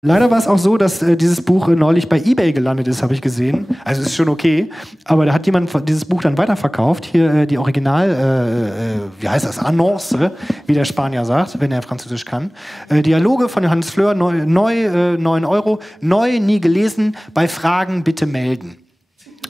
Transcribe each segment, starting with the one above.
Leider war es auch so, dass äh, dieses Buch äh, neulich bei eBay gelandet ist, habe ich gesehen. Also ist schon okay. Aber da hat jemand dieses Buch dann weiterverkauft. Hier äh, die Original, äh, äh, wie heißt das? Annonce, wie der Spanier sagt, wenn er Französisch kann. Äh, Dialoge von Johannes Fleur, neu, neu 9 Euro. Neu, nie gelesen. Bei Fragen bitte melden.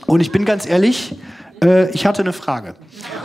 Und ich bin ganz ehrlich, ich hatte eine Frage.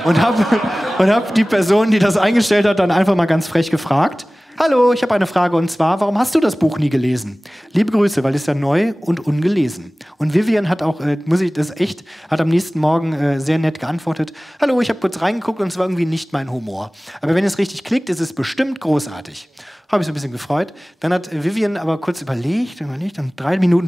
Und habe und hab die Person, die das eingestellt hat, dann einfach mal ganz frech gefragt. Hallo, ich habe eine Frage und zwar, warum hast du das Buch nie gelesen? Liebe Grüße, weil es ja neu und ungelesen. Und Vivian hat auch, äh, muss ich das echt, hat am nächsten Morgen äh, sehr nett geantwortet. Hallo, ich habe kurz reingeguckt und es war irgendwie nicht mein Humor. Aber wenn es richtig klickt, ist es bestimmt großartig. Habe ich so ein bisschen gefreut. Dann hat Vivian aber kurz überlegt, überlegt und drei Minuten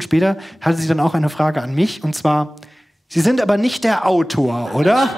später hatte sie dann auch eine Frage an mich und zwar, Sie sind aber nicht der Autor, oder?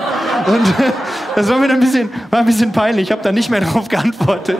Und das war mir ein bisschen, war ein bisschen peinlich. Ich habe da nicht mehr darauf geantwortet.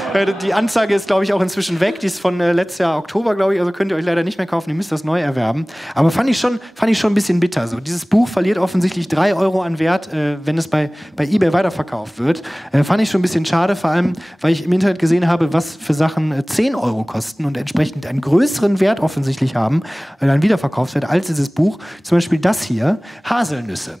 Die Anzeige ist, glaube ich, auch inzwischen weg. Die ist von äh, letztes Jahr Oktober, glaube ich. Also könnt ihr euch leider nicht mehr kaufen. Ihr müsst das neu erwerben. Aber fand ich schon, fand ich schon ein bisschen bitter. So, dieses Buch verliert offensichtlich drei Euro an Wert, äh, wenn es bei, bei eBay weiterverkauft wird. Äh, fand ich schon ein bisschen schade, vor allem, weil ich im Internet gesehen habe, was für Sachen äh, 10 Euro kosten und entsprechend einen größeren Wert offensichtlich haben, äh, dann Wiederverkaufswert, als dieses Buch. Zum Beispiel das hier. Haselnüsse.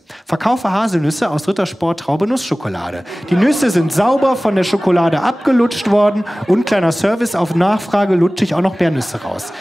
Verkaufe Haselnüsse aus Rittersport Traube Nussschokolade. Die Nüsse sind sauber von der Schokolade abgelutscht worden und kleiner Service auf Nachfrage lutsche ich auch noch Bärnüsse raus.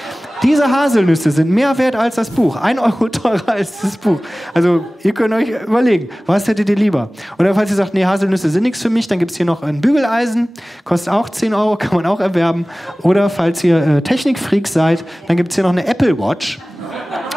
Diese Haselnüsse sind mehr wert als das Buch. Ein Euro teurer als das Buch. Also ihr könnt euch überlegen, was hättet ihr lieber? Oder falls ihr sagt, nee, Haselnüsse sind nichts für mich, dann gibt es hier noch ein Bügeleisen, kostet auch 10 Euro, kann man auch erwerben. Oder falls ihr äh, Technikfreaks seid, dann gibt es hier noch eine Apple Watch.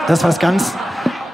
Das ist was ganz,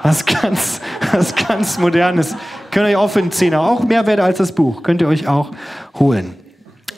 was ganz, was ganz Modernes. Könnt ihr euch auch für einen Zehner, auch mehr wert als das Buch, könnt ihr euch auch holen.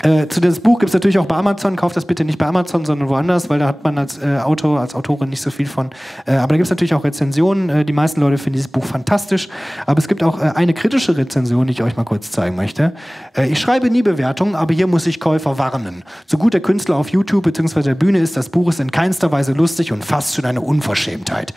Äh, zu das Buch gibt es natürlich auch bei Amazon. Kauft das bitte nicht bei Amazon, sondern woanders, weil da hat man als äh, Autor, als Autorin nicht so viel von. Äh, aber da gibt es natürlich auch Rezensionen. Äh, die meisten Leute finden dieses Buch fantastisch. Aber es gibt auch äh, eine kritische Rezension, die ich euch mal kurz zeigen möchte. Äh, ich schreibe nie Bewertungen, aber hier muss ich Käufer warnen. So gut der Künstler auf YouTube bzw. der Bühne ist, das Buch ist in keinster Weise lustig und fast schon eine Unverschämtheit.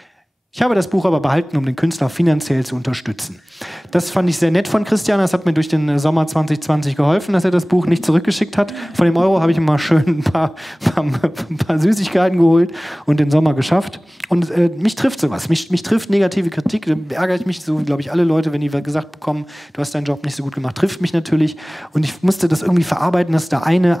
Ich habe das Buch aber behalten, um den Künstler finanziell zu unterstützen. Das fand ich sehr nett von Christian. Das hat mir durch den Sommer 2020 geholfen, dass er das Buch nicht zurückgeschickt hat. Von dem Euro habe ich mal schön ein paar, ein paar Süßigkeiten geholt und den Sommer geschafft. Und äh, mich trifft sowas. Mich, mich trifft negative Kritik. Da ärgere ich mich so, glaube ich, alle Leute, wenn die gesagt bekommen, du hast deinen Job nicht so gut gemacht, trifft mich natürlich. Und ich musste das irgendwie verarbeiten, dass es da eine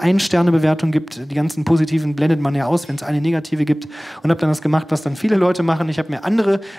Ein-Sterne-Bewertung gibt. Die ganzen positiven blendet man ja aus, wenn es eine negative gibt. Und habe dann das gemacht, was dann viele Leute machen. Ich habe mir andere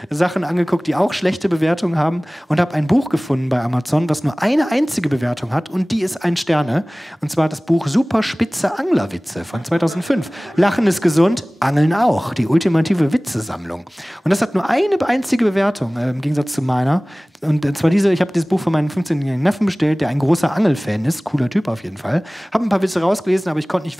Sachen angeguckt, die auch schlechte Bewertungen haben und habe ein Buch gefunden bei Amazon, was nur eine einzige Bewertung hat und die ist ein Sterne. Und zwar das Buch Superspitze Anglerwitze von 2005. Lachen ist gesund, Angeln auch. Die ultimative Witzesammlung. Und das hat nur eine einzige Bewertung äh, im Gegensatz zu meiner. Und zwar diese, ich habe dieses Buch von meinem 15-jährigen Neffen bestellt, der ein großer Angelfan ist, cooler Typ auf jeden Fall. Habe ein paar Witze rausgelesen, aber ich konnte nicht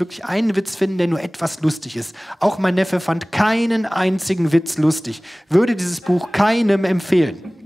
wirklich einen Witz finden, der nur etwas lustig ist. Auch mein Neffe fand keinen einzigen Witz lustig. Würde dieses Buch keinem empfehlen.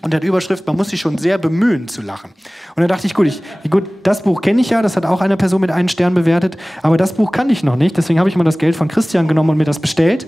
Und der Überschrift, man muss sich schon sehr bemühen zu lachen. Und da dachte ich, gut, ich, gut das Buch kenne ich ja, das hat auch eine Person mit einem Stern bewertet, aber das Buch kann ich noch nicht. Deswegen habe ich mal das Geld von Christian genommen und mir das bestellt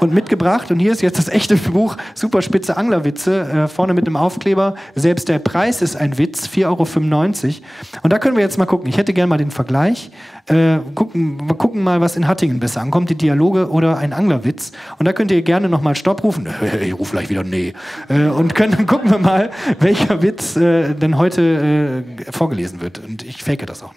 und mitgebracht. Und hier ist jetzt das echte Buch, super spitze Anglerwitze, äh, vorne mit einem Aufkleber. Selbst der Preis ist ein Witz, 4,95 Euro. Und da können wir jetzt mal gucken. Ich hätte gerne mal den Vergleich. Äh, gucken, wir gucken mal, was in Hattingen besser ankommt, die Dialoge oder ein Anglerwitz. Und da könnt ihr gerne nochmal Stopp rufen. Ich rufe gleich wieder Nee. Äh, und können gucken, gucken wir mal, welcher Witz äh, denn heute äh, vorgelesen wird. Und ich fake das auch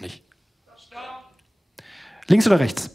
nicht. Links oder rechts?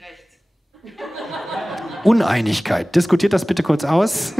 Rechts. Uneinigkeit. Diskutiert das bitte kurz aus.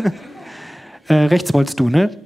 äh, rechts wolltest du, ne?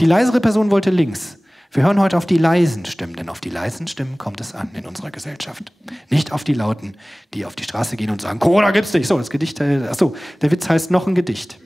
Die leisere Person wollte links. Wir hören heute auf die leisen Stimmen, denn auf die leisen Stimmen kommt es an in unserer Gesellschaft. Nicht auf die lauten, die auf die Straße gehen und sagen, Corona gibt's nicht. So, das Gedicht, äh, achso, der Witz heißt noch ein Gedicht.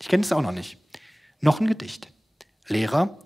Ich kenne es auch noch nicht. Noch ein Gedicht. Lehrer,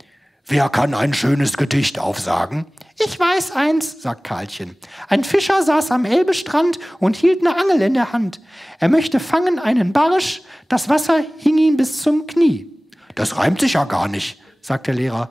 wer kann ein schönes Gedicht aufsagen? Ich weiß eins, sagt Karlchen. Ein Fischer saß am Elbestrand und hielt eine Angel in der Hand. Er möchte fangen einen Barsch, das Wasser hing ihm bis zum Knie. Das reimt sich ja gar nicht, sagt der Lehrer.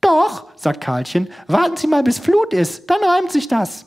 Doch, sagt Karlchen, warten Sie mal, bis Flut ist, dann reimt sich das.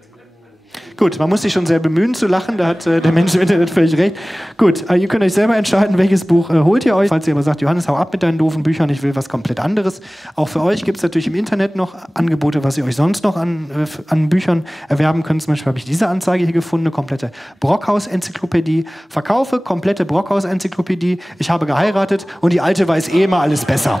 Gut, man muss sich schon sehr bemühen zu lachen, da hat äh, der Mensch im Internet völlig recht. Gut, äh, ihr könnt euch selber entscheiden, welches Buch äh, holt ihr euch. Falls ihr aber sagt, Johannes, hau ab mit deinen doofen Büchern, ich will was komplett anderes. Auch für euch gibt es natürlich im Internet noch Angebote, was ihr euch sonst noch an, äh, an Büchern erwerben könnt. Zum Beispiel habe ich diese Anzeige hier gefunden, eine komplette Brockhaus-Enzyklopädie. Verkaufe komplette Brockhaus-Enzyklopädie. Ich habe geheiratet und die alte weiß eh immer alles besser.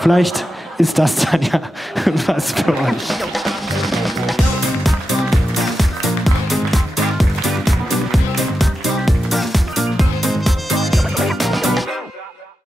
Vielleicht ist das dann ja was für euch.